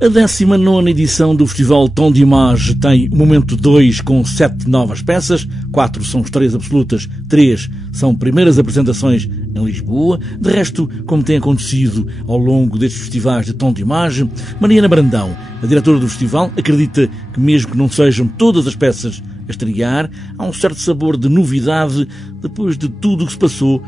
A 19 edição do Festival Tom de Image tem momento 2 com sete novas peças, quatro são estreias absolutas, três são primeiras apresentações em Lisboa. De resto, como tem acontecido ao longo destes festivais de Tom de Image, Mariana Brandão, a diretora do festival, acredita que mesmo que não sejam todas as peças a estrear, há um certo sabor de novidade depois de tudo o que se passou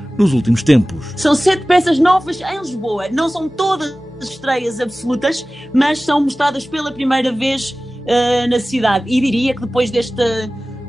nos últimos tempos. São sete peças novas em Lisboa, não são todas estreias absolutas, mas são mostradas pela primeira vez uh, na cidade. E diria que depois desta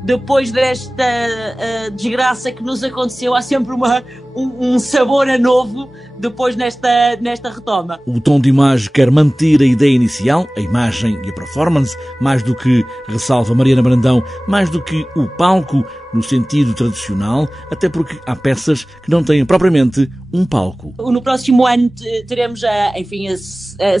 depois desta uh, desgraça que nos aconteceu, há sempre uma, um, um, sabor a novo depois nesta, nesta retoma. O tom de imagem quer manter a ideia inicial, a imagem e a performance, mais do que ressalva Mariana Brandão, mais do que o palco no sentido tradicional, até porque há peças que não têm propriamente um palco. No próximo ano teremos a, enfim, a, a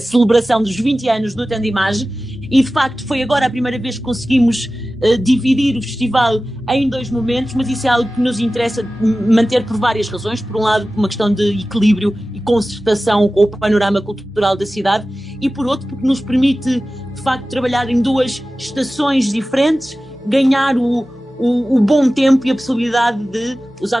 celebração dos 20 anos do Tom de Imagem e de facto foi agora a primeira vez que conseguimos uh, dividir o festival em dois momentos, mas isso é algo que nos interessa manter por várias razões. Por um lado, por uma questão de equilíbrio e concertação com o panorama cultural da cidade, e por outro, porque nos permite de facto trabalhar em duas estações diferentes, ganhar o, o, o, bom tempo e a possibilidade de usar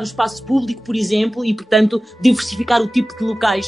o espaço público, por exemplo, e, portanto, diversificar o tipo de locais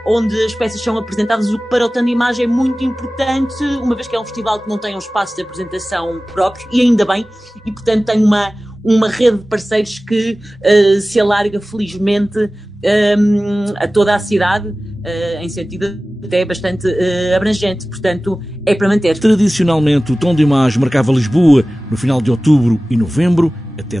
onde as peças são apresentadas, o que para o Tando Imagem é muito importante, uma vez que é um festival que não tem um espaço de apresentação próprio, e ainda bem, e, portanto, tem uma, uma rede de parceiros que uh, se alarga felizmente um, ehm, a toda a cidade, uh, em sentido até bastante uh, abrangente, portanto é para manter. Tradicionalmente o Tom de Imagem marcava Lisboa no final de outubro e novembro, até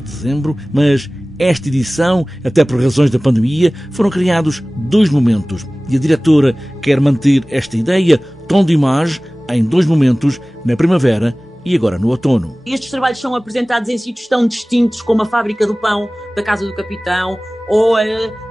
dezembro, mas esta edição, até por razões da pandemia, foram criados dois momentos e a diretora quer manter esta ideia, tom de imagem, em dois momentos, na primavera e agora no outono. Estes trabalhos são apresentados em sítios tão distintos como a Fábrica do Pão da Casa do Capitão ou a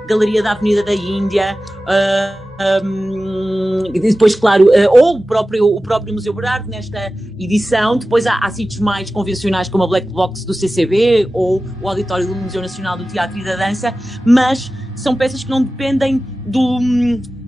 Galeria da Avenida da Índia. Uh, um, depois, claro, uh, ou o próprio, o próprio Museu Berardo nesta edição. Depois há, há sítios mais convencionais como a Black Box do CCB ou o Auditório do Museu Nacional do Teatro e da Dança, mas são peças que não dependem do,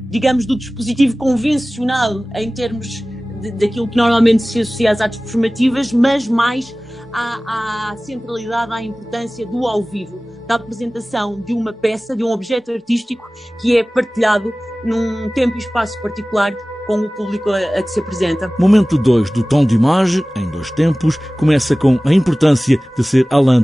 digamos, do dispositivo convencional em termos de, daquilo que normalmente se associa às artes performativas, mas mais à, à centralidade, à importância do ao vivo da apresentação de uma peça, de um objeto artístico que é partilhado num tempo e espaço particular com o público a, que se apresenta. Momento 2 do tom de imagem, em dois tempos, começa com a importância de ser Alan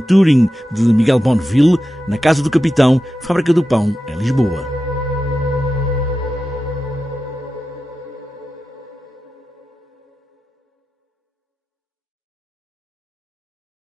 Turing, de Miguel Bonneville, na Casa do Capitão, Fábrica do Pão, em Lisboa.